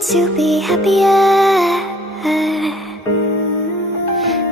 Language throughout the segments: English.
to be happier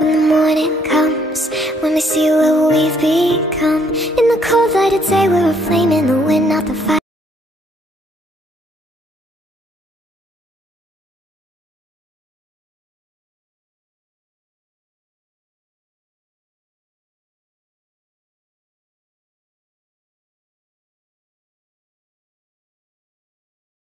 When the morning comes? When we see what we've become. In the cold light of day we're a flame in the wind, not the fire.